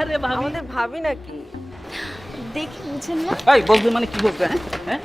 আরে ভাবি। আমাদের ভাবি নাকি? দেখি বুঝেন না। এই বলবে মানে কি বলবে হ্যাঁ? হ্যাঁ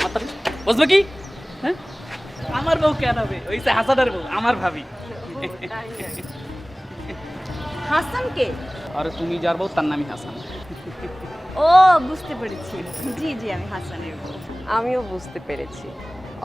বসবে কি? হ্যাঁ? আমার বউ কেন হবে? ওই যে হাসানের বউ আমার ভাবি। হাসান কে? আরে তুমি যার বউ তার নামই হাসান। ও বুঝতে পেরেছি। জি জি আমি হাসানের বউ। আমিও বুঝতে পেরেছি।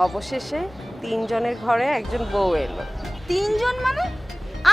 অবশেষে তিনজনের ঘরে একজন বউ এলো। তিনজন মানে?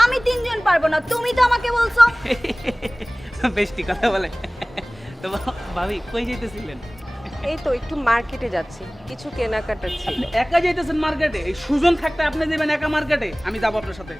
আমি তিনজন পারব না তুমি তো আমাকে বলছো। বেশটি কথা বলে। তো ভাবি কই যাইতেছিলেন? এই তো একটু মার্কেটে যাচ্ছি কিছু কেনাকাটা ছিল। একা যাইতেছেন মার্কেটে এই সুজন থাকতে আপনি যাবেন একা মার্কেটে আমি যাব আপনার সাথে।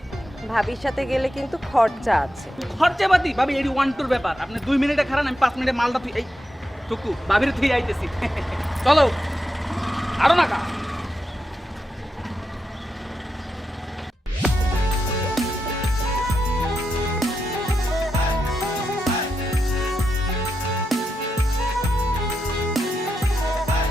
ভাবির সাথে গেলে কিন্তু খরচা আছে। খরচাপাতি? ভাবি এটি ওয়ান টুর ব্যাপার। আপনি দুই মিনিটে খারান আমি পাঁচ মিনিটে মালটা তুই এই টুকু ভাবির তুই আইতেছি। চলো। আরও না কা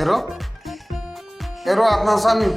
এরো এরো আপনার স্বামী।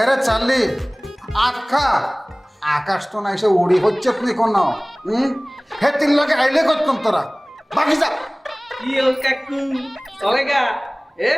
এরে চাললি আখা আকাশ তো না এসে উড়ি হচ্ছে তুমি কোন? হুম হে তিন লোকে আইলে করতাম তোরা? বাকি যা। ইয়ে কাকু? চলেগা এ?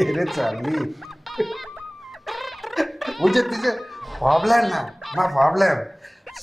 এরে চাললি। বুঝে তুই যে প্রবলেম না না প্রবলেম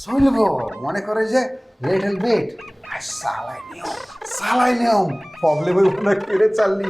শুনব মনে করে যে লিটল বিট আর সালাই নিয়ম সালাই নিয়ম প্রবলেম হইব না কেড়ে চাললি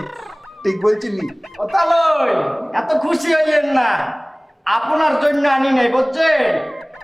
ঠিক বলছি নি? ও তালই এত খুশি হইলেন না। আপনার জন্য আনি নাই বুঝছেন?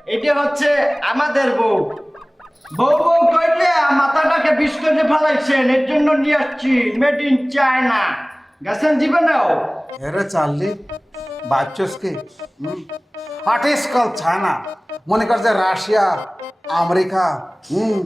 এটা হচ্ছে আমাদের বউ। বউ বউ কইলে মাথাটাকে বিষ করে ফেলাইছেন এর জন্য নিয়ে আসছি মেড ইন চায়না গেছেন জীবনেও? এরে চাললি বাচ্চস কি আর্টিস কল চায়না মনে কর যে রাশিয়া আমেরিকা হুম?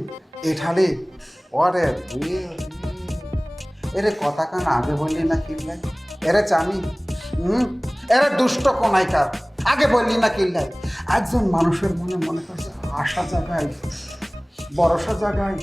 ইটালি ওরে এরে কথা কান আগে বললি না কিনলাই এরে চামি হুম? এরে দুষ্ট কোনাইকার আগে বললি না কিনলাই একজন মানুষের মনে মনে করছে আশা জাগায় ভরসা জাগায়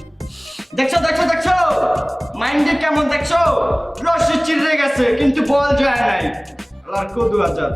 দেখছ দেখছ দেখছ? মাইন্ডে কেমন দেখছ? রসি চিড়ে গেছে কিন্তু বল যায় নাই। আর কদু আজাদ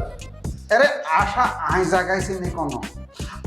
আরে আশা আই জাগাইছে নি কোনো?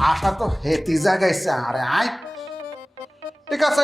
আশা তো হেতি জাগাইছে আরে আই। ঠিক আছে।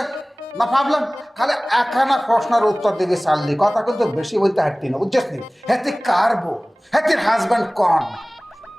না ভাবলাম খালি একখানা প্রশ্নের উত্তর দিবি চাললি কথা কিন্তু বেশি বলতে হাঁটতি না বুঝছিস নি? হেতি কার বউ? হেতির হাজব্যান্ড কন?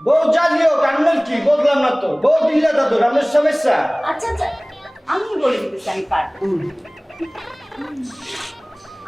বউ জানিও কান্নার কি? বুঝলাম না তো। বউ দিলে দাদু রামের সমস্যা? আচ্ছা আচ্ছা আমি বলে দিতেছি আমি পার।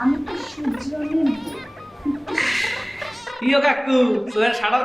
আমি তো সূর্যের ইয়ে কাকু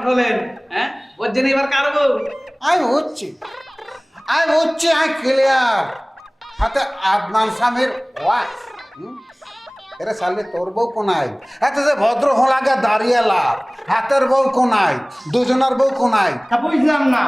খোলেন হ্যাঁ? বুঝছেন এবার কার বউ? আই হচ্ছি আই হচ্ছি আই ক্লিয়ার হাতে আদনান স্বামীর ওয়াইফ এরে সালে তোর বউ কোনাই হাতে যে ভদ্র হোলাগে দাঁড়িয়ে লাভ হাতের বউ কোনাই দুজনের বউ কোনাই বুঝলাম না।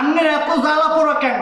আপনার এত জ্বালা পড়ো কেন?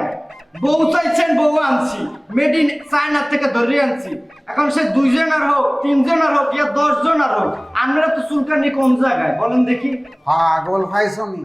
বউ চাইছেন বউ আনছি মেড ইন চায়না থেকে ধরে আনছি। এখন সে দুইজনের হোক তিনজনের হোক ইয়া দশ জনের হোক আপনারা তো চুলকানি কোন জায়গায়? বলেন দেখি। পাগল ফাইসনি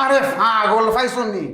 আরে পাগল ফাইসনি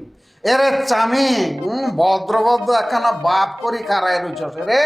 এরে চামি হুম, ভদ্র ভদ্র একখানা বাপ করি কারাই রইছস রে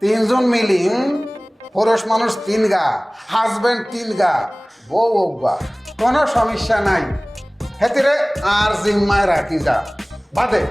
তিনজন মিলি পুরুষ মানুষ তিন গা হাজবেন্ড তিন গা বউ গা কোনো সমস্যা নাই। হেতিরে আর জিম্মায় রাখি যা। বাদে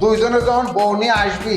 দুইজনে যখন বউ নিয়ে আসবি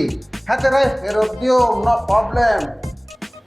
হেতিরে ফেরত দিও নো প্রবলেম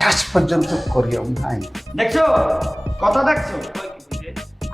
আজ পর্যন্ত করিও নাই। দেখছ? কথা দেখছ?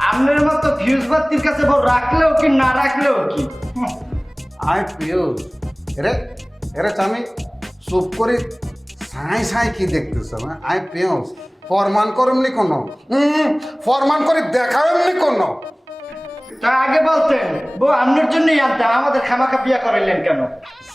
আপনার মতো ফিউজ বাতির কাছে রাখলেও কি না রাখলেও কি। আই পিউজ এরে এরে আমি চুপ করে সাই সাই কি দেখতেছ না আই পিউজ ফরমান করমনি কোনো? হুম ফরমান করে দেখাও এমনি কোনো? তা আগে বলতেন বউ আপনার জন্যই আনতাম আমাদের খামাখা বিয়া করাইলেন কেন?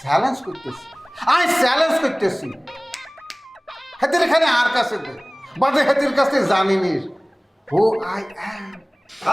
চ্যালেঞ্জ করতেছি। আই চ্যালেঞ্জ করতেছি। হেতির এখানে আর কাছে বাদে হেতির কাছে জানি নিস হু আই অ্যাম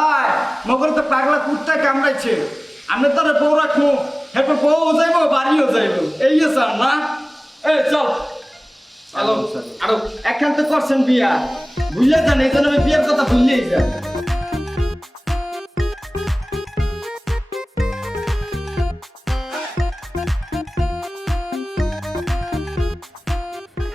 আয় মগর তো পাগলা কুত্তা কামড়াইছে আমি তার বউ রাখবো এরপর বউ যাইবো বাড়িও যাইবো এই স্যার না এই চল চলো আরো একখান তো করছেন বিয়া ভুলে যান এই জন্য আমি বিয়ের কথা ভুললেই যাই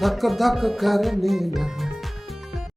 धक धक करने लगा